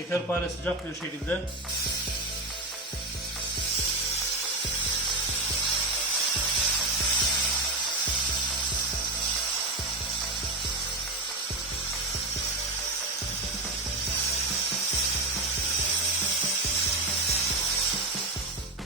Şekerpare sıcak bir şekilde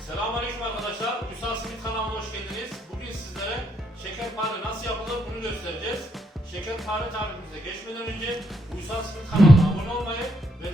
Selamünaleyküm arkadaşlar. Üsal Simit kanalına hoş geldiniz. Bugün sizlere şekerpare nasıl yapılır bunu göstereceğiz. Şekerpare tarifimize geçmeden önce Uysal Simit kanalına abone olmayı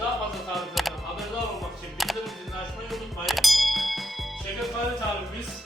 daha fazla tariflerden haberdar olmak için bildirim zilini açmayı unutmayın. Şekerpare tarifimiz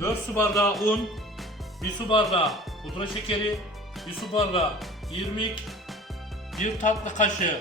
4 su bardağı un, 1 su bardağı pudra şekeri, 1 su bardağı irmik, 1 tatlı kaşığı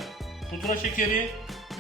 pudra şekeri,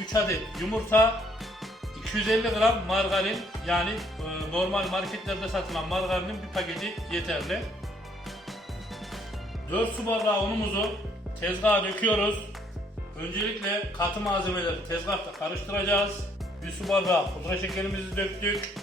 3 adet yumurta, 250 gram margarin yani e, normal marketlerde satılan margarinin bir paketi yeterli. 4 su bardağı unumuzu tezgaha döküyoruz. Öncelikle katı malzemeleri tezgahta karıştıracağız. 1 su bardağı pudra şekerimizi döktük.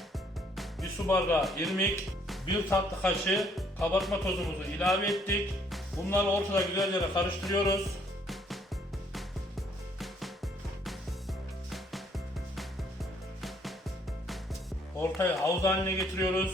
1 su bardağı irmik, 1 tatlı kaşığı kabartma tozumuzu ilave ettik. Bunları ortada güzelce karıştırıyoruz. Ortaya havuz haline getiriyoruz.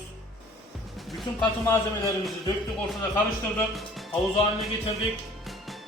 Bütün katı malzemelerimizi döktük ortada karıştırdık. Havuz haline getirdik.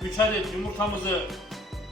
3 adet yumurtamızı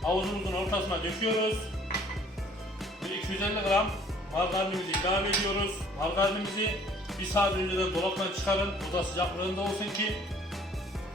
havuzumuzun ortasına döküyoruz. Ve 250 gram margarinimizi ilave ediyoruz. Margarinimizi bir saat önceden dolaptan çıkarın. Oda sıcaklığında olsun ki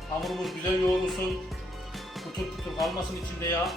hamurumuz güzel yoğrulsun. Kutur kutur kalmasın içinde yağ.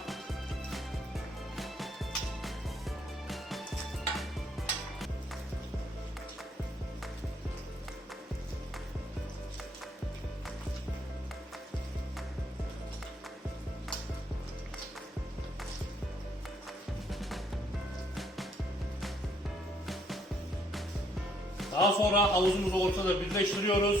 Daha sonra havuzumuzu ortada birleştiriyoruz.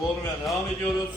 Yoğurmaya devam ediyoruz.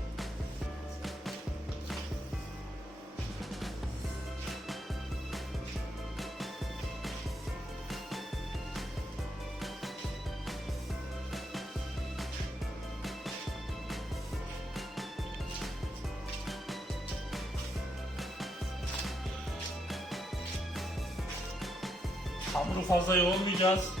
Hamuru fazla yoğurmayacağız.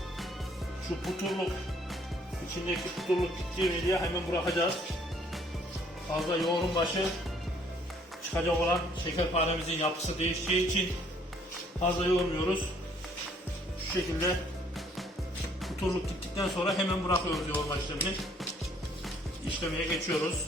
Şu puturluk, içindeki puturluk gittiği diye hemen bırakacağız. Fazla yoğurun başı çıkacak olan şekerparemizin yapısı değişeceği için fazla yoğurmuyoruz. Şu şekilde puturluk gittikten sonra hemen bırakıyoruz yoğurma işlemini. İşlemeye geçiyoruz.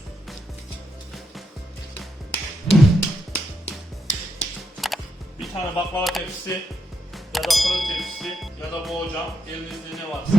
Bir tane baklava tepsisi ya da fırın tepsisi ya da boğacağım elinizde ne varsa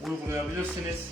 uygulayabilirsiniz.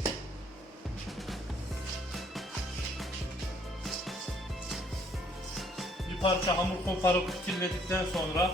Bir parça hamur koparıp kirledikten sonra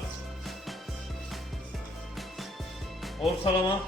ortalama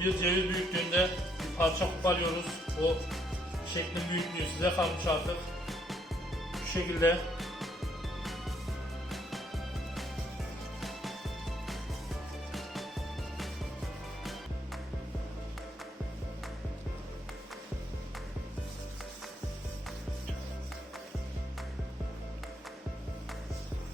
bir ceviz büyüklüğünde bir parça koparıyoruz. O şeklin büyüklüğü size kalmış artık. Şu şekilde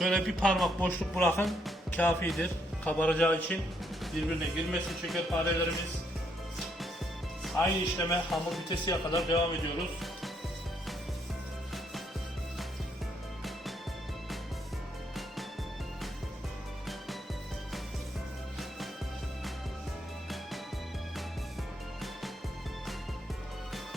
Şöyle bir parmak boşluk bırakın kafidir. Kabaracağı için birbirine girmesin şekerparelerimiz. Aynı işleme hamur bitesiye kadar devam ediyoruz.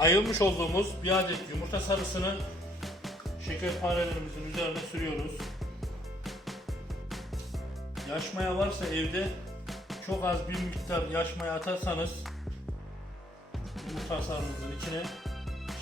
Ayırmış olduğumuz bir adet yumurta sarısını şekerparelerimizin üzerine sürüyoruz. Yaş maya varsa evde çok az bir miktar yaş maya atarsanız yumurta sarımızın içine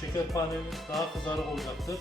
şekerpanemiz daha kızarık olacaktır.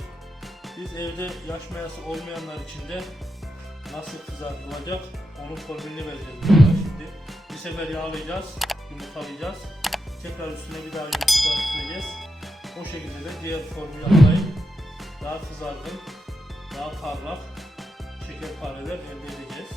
Biz evde yaş mayası olmayanlar için de nasıl kızartılacak onun formülünü vereceğiz şimdi. Bir sefer yağlayacağız, yumurtalayacağız. Tekrar üstüne bir daha yumurta süreceğiz. O şekilde de diğer formülü yapmayıp daha kızargın, daha parlak şekerpareler elde edeceğiz.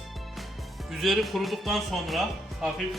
Üzeri kuruduktan sonra hafif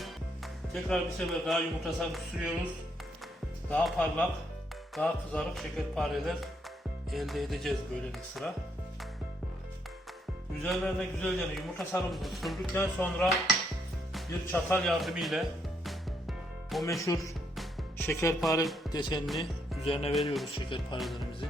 tekrar bir sefer daha yumurta sarıp sürüyoruz. Daha parlak, daha kızarık şekerpareler elde edeceğiz böylelik sıra. Üzerlerine güzelce yumurta sarımızı sürdükten sonra bir çatal yardımıyla o meşhur şekerpare desenini üzerine veriyoruz şekerparelerimizi.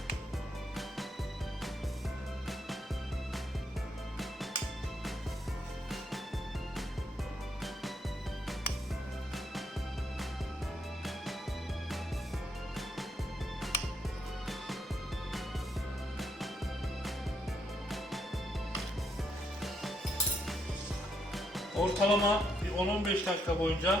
Ortalama bir 10-15 dakika boyunca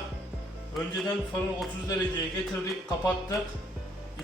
önceden fırını 30 dereceye getirdik, kapattık.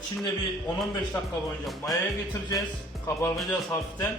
İçinde bir 10-15 dakika boyunca mayaya getireceğiz. Kabarlayacağız hafiften.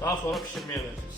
Daha sonra pişirmeye vereceğiz.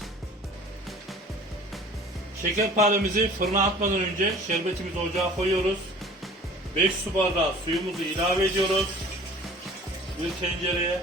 Şekerparemizi fırına atmadan önce şerbetimizi ocağa koyuyoruz. 5 su bardağı suyumuzu ilave ediyoruz. Bir tencereye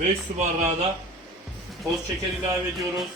5 su bardağı da toz şeker ilave ediyoruz.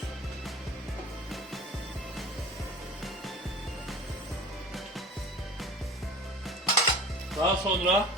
Daha sonra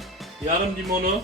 yarım limonu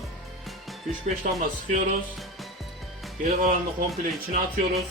3-5 damla sıkıyoruz. Geri kalanını komple içine atıyoruz.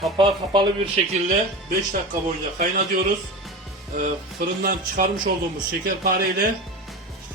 Kapağı kapalı bir şekilde 5 dakika boyunca kaynatıyoruz. Ee, fırından çıkarmış olduğumuz şekerpare ile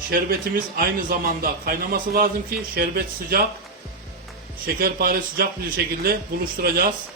şerbetimiz aynı zamanda kaynaması lazım ki şerbet sıcak, şekerpare sıcak bir şekilde buluşturacağız.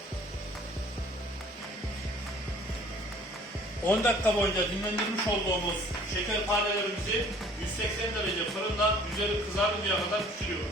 10 dakika boyunca dinlendirmiş olduğumuz şekerparelerimizi 180 derece fırında üzeri kızarıncaya kadar pişiriyoruz.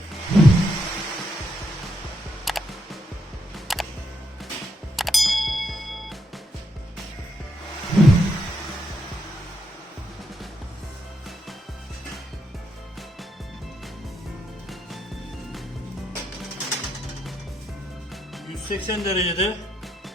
...180 derecede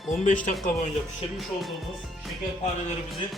15 dakika boyunca pişirmiş olduğumuz şekerparelerimizi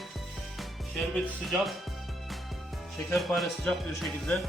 şerbeti sıcak, şekerpare sıcak bir şekilde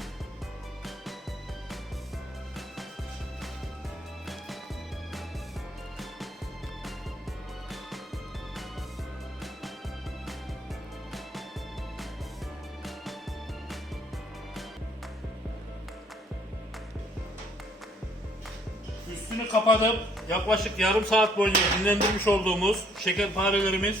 Üstünü kapatıp yaklaşık yarım saat boyunca dinlendirmiş olduğumuz şekerparelerimiz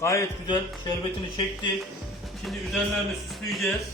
gayet güzel şerbetini çekti. Şimdi üzerlerini süsleyeceğiz.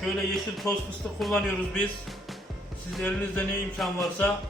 Şöyle yeşil toz fıstık kullanıyoruz biz. Siz elinizde ne imkan varsa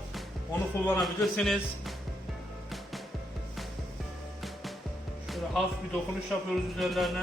onu kullanabilirsiniz. Şöyle hafif bir dokunuş yapıyoruz üzerlerine.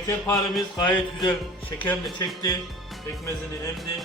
Şekerparemiz gayet güzel şekerini çekti, pekmezini emdi.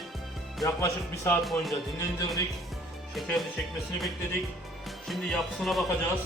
Yaklaşık bir saat boyunca dinlendirdik. Şekerini çekmesini bekledik. Şimdi yapısına bakacağız.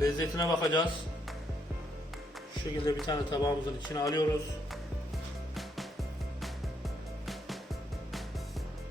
Lezzetine bakacağız. şekilde bir tane tabağımızın içine alıyoruz.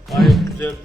Gayet güzel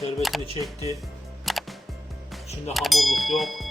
şerbetini çekti. İçinde hamurluk yok.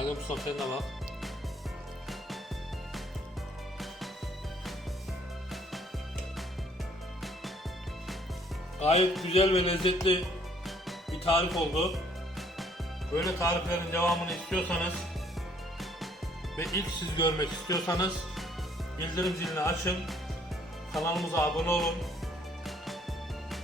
Adem Usta sen de bak. Gayet güzel ve lezzetli bir tarif oldu. Böyle tariflerin devamını istiyorsanız ve ilk siz görmek istiyorsanız bildirim zilini açın. Kanalımıza abone olun.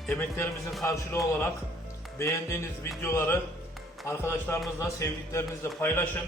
Emeklerimizin karşılığı olarak beğendiğiniz videoları Arkadaşlarınızla, sevdiklerinizle paylaşın.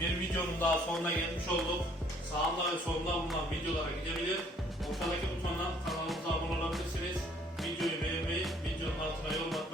Bir videonun daha sonuna gelmiş olduk. Sağımda ve solumda bulunan videolara gidebilir. Ortadaki butondan kanalımıza abone olabilirsiniz. Videoyu beğenmeyi, videonun altına yorum atmayı